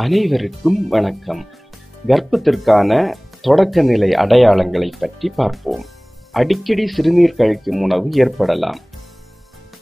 அனைவருக்கும் வணக்கம். கர்ப்பத்திற்கான தொடக்க நிலை அடையாளங்களை பற்றி பார்ப்போம். அடிக்கடி சிறுநீர் கழிக்கும் உணவு ஏற்படலாம்.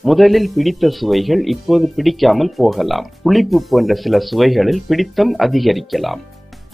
முதலில் பிடித்த சுவைகள் இப்போது பிடிக்காமல் போகலாம். புளிப்பு போன்ற சில சுவைகளில் பிடித்தம் அதிகரிக்கலாம்.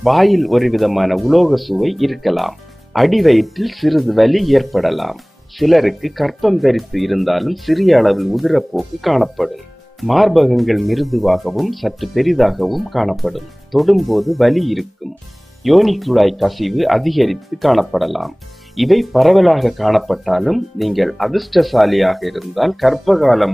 வாயில் ஒரு விதமான உலோக சுவை இருக்கலாம். அடிவயிற்றில் சிறிது வலி ஏற்படலாம். சிலருக்கு கற்பம் தரித்து இருந்தாலும் சிறிய அளவில் உதிரப்போக்கு காணப்படும். மார்பகங்கள் மிருதுவாகவும் சற்று பெரிதாகவும் காணப்படும். தொடும்போது வலி இருக்கும். யோனிக்குழாய் கசிவு அதிகரித்து காணப்படலாம். இவை பரவலாக காணப்பட்டாலும் நீங்கள் அதிர்ஷ்டசாலியாக இருந்தால் கர்ப்ப காலம்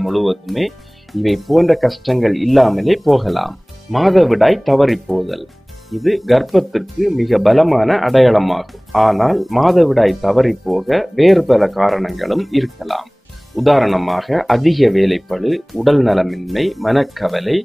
முழுவதுமே இவை போன்ற கஷ்டங்கள் இல்லாமலே போகலாம். மாதவிடாய் தவறி போதல் இது கர்ப்பத்திற்கு மிக பலமான அடையாளமாகும். ஆனால் மாதவிடாய் தவறி போக வேறு பல காரணங்களும் இருக்கலாம். உதாரணமாக அதிக வேலைப்பழு உடல் நலமின்மை மனக்கவலை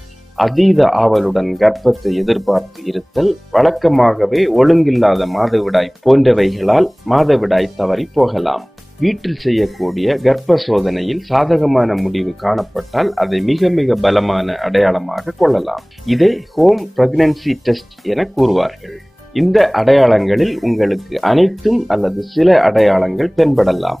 அதீத ஆவலுடன் கர்ப்பத்தை எதிர்பார்த்து இருத்தல் வழக்கமாகவே ஒழுங்கில்லாத மாதவிடாய் போன்றவைகளால் மாதவிடாய் தவறி போகலாம். வீட்டில் செய்யக்கூடிய கர்ப்ப சோதனையில் சாதகமான முடிவு காணப்பட்டால் அதை மிக மிக பலமான அடையாளமாக கொள்ளலாம். இதை ஹோம் பிரெக்னன்சி டெஸ்ட் என கூறுவார்கள். இந்த அடையாளங்களில் உங்களுக்கு அனைத்தும் அல்லது சில அடையாளங்கள் தென்படலாம்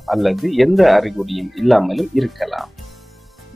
அல்லது எந்த அறிகுறியும் இல்லாமலும் இருக்கலாம்.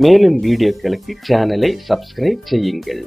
மேலும் வீடியோக்களுக்கு சேனலை சப்ஸ்கிரைப் செய்யுங்கள்.